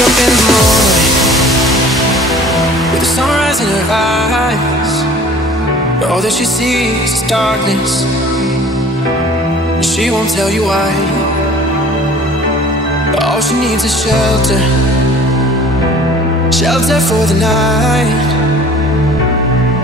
up in the morning with the sunrise in her eyes. But all that she sees is darkness. And she won't tell you why. All she needs is shelter, shelter for the night.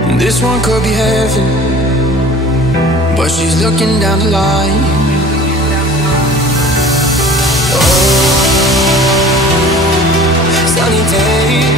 And this one could be heaven, but she's looking down the line. day